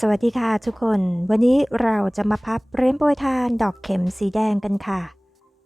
สวัสดีค่ะทุกคน วันนี้เราจะมาพับเรนโบว์ทานดอกเข็มสีแดงกันค่ะ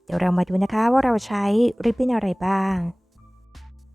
เดี๋ยวเรามาดูนะคะว่าเราใช้ริบบิ้นอะไรบ้าง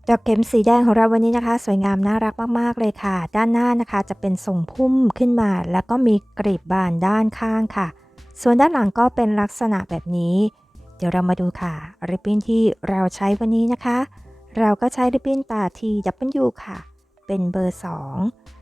ดอกเข็มสีแดงของเราวันนี้นะคะ สวยงามน่ารักมากๆเลยค่ะ ด้านหน้านะคะจะเป็นทรงพุ่มขึ้นมา แล้วก็มีกรีบบานด้านข้างค่ะ ส่วนด้านหลังก็เป็นลักษณะแบบนี้ เดี๋ยวเรามาดูค่ะริบบิ้นที่เราใช้วันนี้นะคะ เราก็ใช้ริบบิ้นตาทีดับเบิลยูค่ะ เป็นเบอร์ 2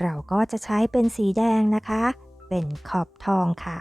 เราก็จะใช้เป็นสีแดงนะคะ เป็นขอบทองค่ะ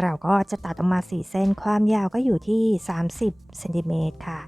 เราก็จะตัดออกมา4เส้นความยาวก็อยู่ที่ 30เซนติเมตรค่ะ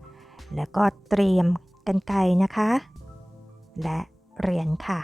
แล้วก็เตรียมกันไกนะคะ และเหรียญค่ะ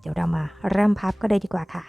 เดี๋ยวเรามาเริ่มพับก็เลยดีกว่าค่ะ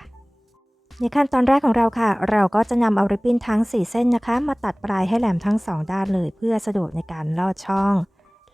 ในขั้นตอนแรกของเราค่ะ เราก็จะนำเอาริบบิ้นทั้ง 4 เส้นนะคะ มาตัดปลายให้แหลมทั้ง 2 ด้านเลย เพื่อสะดวกในการลอดช่อง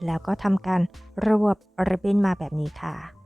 แล้วก็ทำการรวบริบบิ้นมาแบบนี้ค่ะ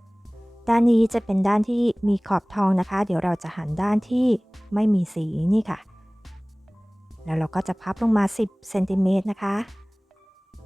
ด้านนี้จะเป็นด้านที่มีขอบทองนะคะ เดี๋ยวเราจะหันด้านที่ไม่มีสีนี่ค่ะ แล้วเราก็จะพับลงมา 10เซนติเมตรนะคะ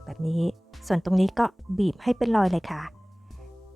แบบนี้ส่วนตรงนี้ก็บีบให้เป็นรอยเลยค่ะ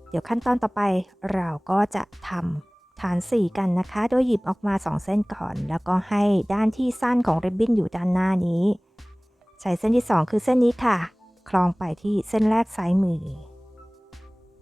เดี๋ยวขั้นตอนต่อไปเราก็จะทำฐานสีกันนะคะ โดยหยิบออกมา 2 เส้นก่อน แล้วก็ให้ด้านที่สั้นของริบบิ้นอยู่ด้านหน้านี้ ใช้เส้นที่ 2 คือเส้นนี้ค่ะ คลองไปที่เส้นแรกซ้ายมือ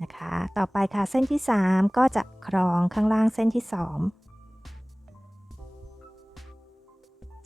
นะคะ ต่อไปค่ะเส้นที่ 3 ก็จะคลองข้างล่างเส้นที่ 2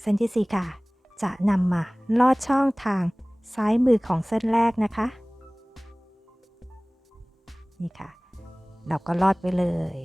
เส้นที่ 4 ค่ะ จะนำมาลอดช่องทางซ้ายมือของเส้นแรกนะคะ นี่ค่ะ เราก็ลอดไปเลย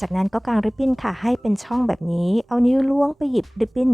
จากนั้นก็กางริบบิ้นค่ะให้เป็นช่องแบบนี้ เอานิ้วล้วงไปหยิบริบบิ้น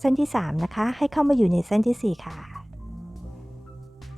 เส้นที่ 3 นะคะ ให้เข้ามาอยู่ในเส้นที่ 4 ค่ะ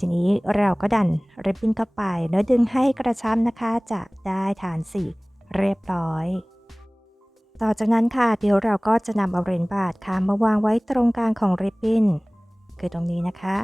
ทีนี้เราก็ดันริบบิ้นเข้าไปแล้วดึงให้กระชับนะคะ จะได้ฐานสีเรียบร้อย ต่อจากนั้นค่ะเดี๋ยวเราก็จะนำเอาเหรียญบาทค่ะมาวางไว้ตรงกลางของริบบิ้นคือตรงนี้นะคะ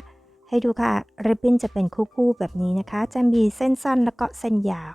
ให้ดูค่ะริบบิ้นจะเป็นคู่ๆแบบนี้นะคะ จะมีเส้นสั้นแล้วก็เส้นยาว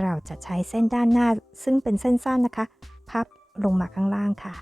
เราจะใช้เส้นด้านหน้า ซึ่งเป็นเส้นสั้นนะคะ พับลงมาข้างล่างค่ะ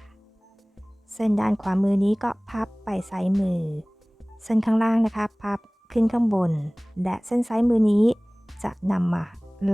เส้นด้านขวามือนี้ก็พับไปซ้ายมือ เส้นข้างล่างนะคะ พับ ขึ้นข้างบน และเส้นซ้ายมือนี้ จะนำมา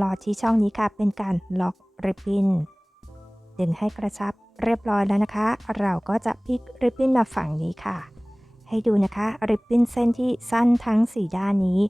ลอดที่ช่องนี้ค่ะ เป็นการล็อกริบบิ้นดึงให้กระชับเรียบร้อยแล้วนะคะ เราก็จะพลิกริบบิ้นมาฝั่งนี้ค่ะ ให้ดูนะคะริบบิ้นเส้นที่สั้นทั้ง 4 ด้านนี้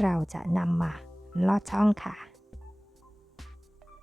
เราจะนำมาลอดช่องค่ะ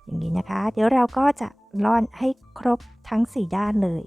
อย่างนี้นะคะ เดี๋ยวเราก็จะลอดให้ครบทั้ง 4 ด้านเลย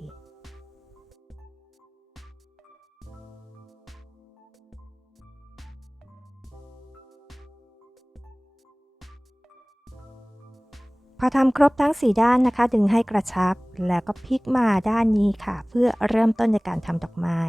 พอทำครบทั้ง 4 ด้านนะคะ ดึงให้กระชับแล้วก็พลิกมาด้านนี้ค่ะ เพื่อเริ่มต้นในการทำดอกไม้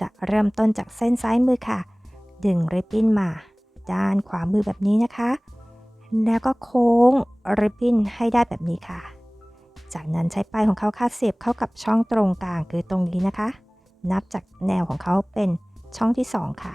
จะเริ่มต้นจากเส้นซ้ายมือค่ะ ดึงริบบิ้นมา ด้านขวามือแบบนี้นะคะ แล้วก็โค้งริบบิ้นให้ได้แบบนี้ค่ะ จากนั้นใช้ปลายของเขาค่ะเสียบเข้ากับช่องตรงกลางคือตรงนี้นะคะ นับจากแนวของเขาเป็นช่องที่ 2 ค่ะ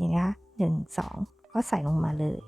นี่นะคะหนึ่งสองก็ใส่ลงมาเลย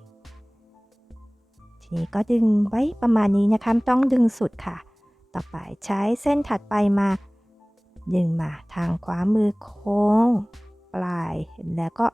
นี้ก็ดึงไว้ประมาณนี้นะคะต้องดึงสุดค่ะ ต่อไปใช้เส้นถัดไปมา ดึงมาทางขวามือโค้ง ปลายแล้วก็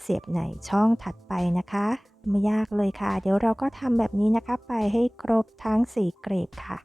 เสียบในช่องถัดไปนะคะ ไม่ยากเลยค่ะ เดี๋ยวเราก็ทำแบบนี้นะคะ ไปให้ครบทั้ง4เกรดค่ะ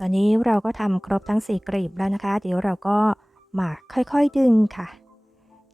ตอนนี้เราก็ทำครบทั้ง 4กลีบแล้วนะคะ เดี๋ยวเราก็มาค่อยๆดึงค่ะ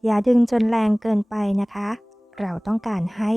อย่าดึงจนแรงเกินไปนะคะ เราต้องการให้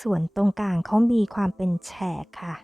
ส่วนตรงกลางเขามีความเป็นแฉกค่ะ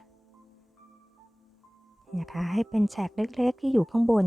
นะคะ ให้เป็นแฉกเล็กๆที่อยู่ข้างบน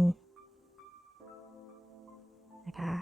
นะคะ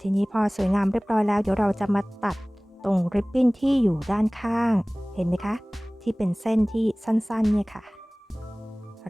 ทีนี้พอสวยงามเรียบร้อยแล้วเดี๋ยวเราจะมาตัดตรงริบบิ้นที่อยู่ด้านข้าง เห็นไหมคะ ที่เป็นเส้นที่สั้นๆเนี่ยค่ะ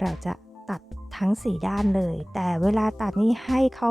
เราจะตัดทั้ง 4 ด้านเลย แต่เวลาตัดนี้ให้เขา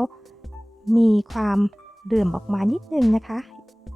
มีความเหลื่อมออกมานิดนึงนะคะ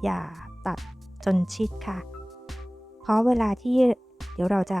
อย่าตัดจนชิดค่ะ เพราะเวลาที่เดี๋ยวเราจะ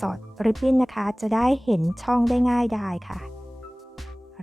สอดริบบิ้นนะคะ จะได้เห็นช่องได้ง่ายได้ค่ะ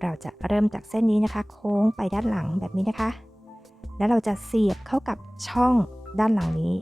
เราจะเริ่มจากเส้นนี้นะคะ โค้งไปด้านหลังแบบนี้นะคะ แล้วเราจะเสียบเข้ากับช่องด้านหลังนี้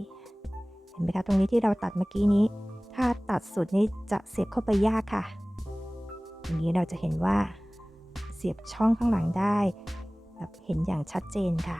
เห็นไหมคะตรงนี้ที่เราตัดเมื่อกี้นี้ ถ้าตัดสุดนี้จะเสียบเข้าไปยากค่ะอย่างนี้เราจะเห็นว่าเสียบช่องข้างหลังได้แบบเห็นอย่างชัดเจนค่ะ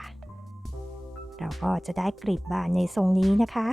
เราก็จะได้กลีบบานในทรงนี้นะคะ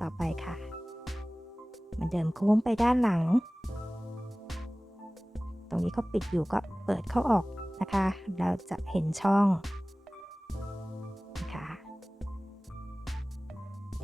ต่อไปค่ะมือนเดิมโค้งไปด้านหลัง ตรงนี้เขาปิดอยู่ก็เปิดเข้าออกนะคะ เราจะเห็นช่อง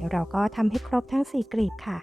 ดี๋ยวเราก็ทำให้ครบทั้ง 4กลีบค่ะ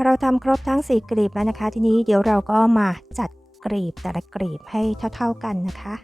พอเราทำครบทั้ง 4กลีบแล้วนะคะ ทีนี้เดี๋ยวเราก็มาจัด กลีบแต่ละกลีบให้เท่า ๆกันนะคะ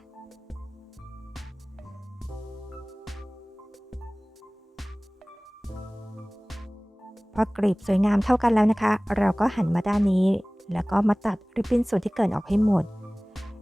พอกลีบสวยงามเท่ากันแล้วนะคะ เราก็หันมาด้านนี้ แล้วก็มาตัดริบบิ้นส่วนที่เกินออกให้หมด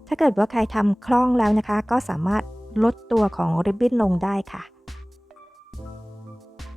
ถ้าเกิดว่าใครทำคล่องแล้วนะคะ ก็สามารถลดตัวของริบบิ้นลงได้ค่ะ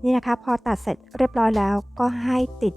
นี่นะคะ พอตัดเสร็จเรียบร้อยแล้วก็ให้ติด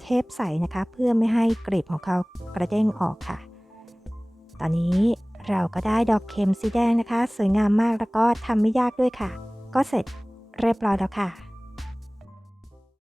เทปใสนะคะ เพื่อไม่ให้กลีบของเขากระเด้งออกค่ะ ตอนนี้เราก็ได้ดอกเข็มสีแดงนะคะ สวยงามมากแล้วก็ทำไม่ยากด้วยค่ะ ก็เสร็จเรียบร้อยแล้วค่ะ